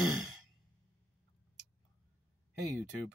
hey YouTube,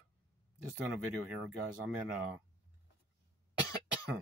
just doing a video here, guys. I'm in a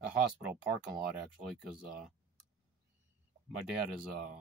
a hospital parking lot actually, because uh, my dad is uh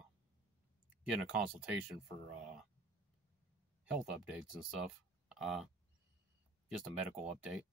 getting a consultation for uh health updates and stuff. Uh, just a medical update.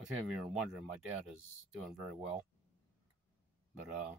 If any of you are wondering, my dad is doing very well, but uh,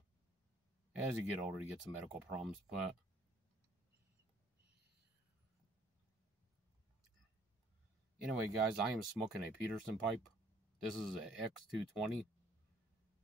as you get older, you get some medical problems, but Anyway, guys, I am smoking a Peterson pipe. This is a X220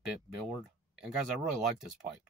bit Billiard. And guys, I really like this pipe.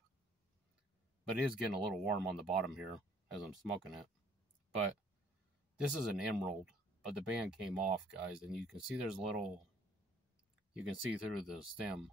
But it is getting a little warm on the bottom here as I'm smoking it. But this is an emerald, but the band came off, guys, and you can see there's a little you can see through the stem.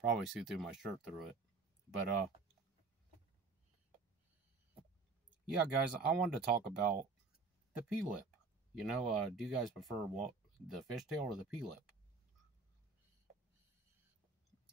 Probably see through my shirt through it. But uh yeah, guys, I wanted to talk about the P-lip. You know, uh, do you guys prefer what the fishtail or the P-lip?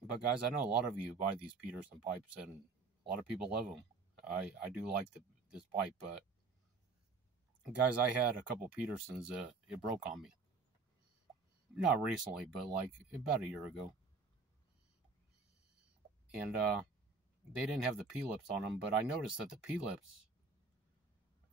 But guys, I know a lot of you buy these Peterson pipes, and a lot of people love them. I I do like the this pipe, but guys, I had a couple Petersons. Uh, it broke on me. Not recently, but like about a year ago. And uh, they didn't have the P-lips on them, but I noticed that the P-lips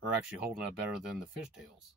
are actually holding up better than the fishtails.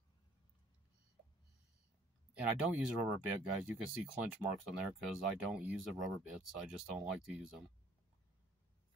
And I don't use a rubber bit, guys. You can see clench marks on there because I don't use the rubber bits. I just don't like to use them.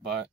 But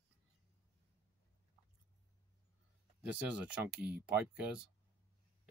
this is a chunky pipe, guys.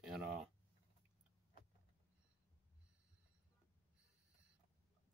And, uh,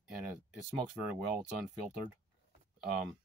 and it, it smokes very well. It's unfiltered. Um,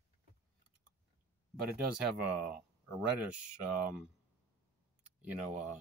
but it does have a, a reddish, um, you know, uh,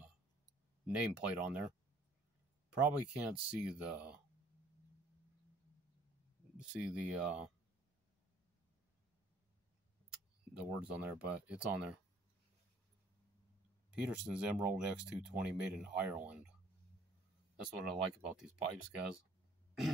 nameplate on there. Probably can't see the see the uh, the words on there, but it's on there. Peterson's Emerald X220 made in Ireland. That's what I like about these pipes, guys. but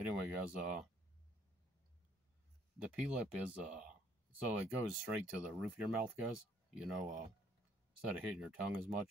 anyway, guys, uh, the P-lip is, uh, so it goes straight to the roof of your mouth, guys. You know, uh, instead of hitting your tongue as much.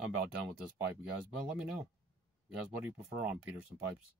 I'm about done with this pipe, guys, but let me know. You guys, what do you prefer on Peterson pipes?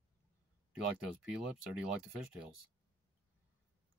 Do you like those P-lips or do you like the fishtails?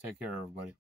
Take care, everybody.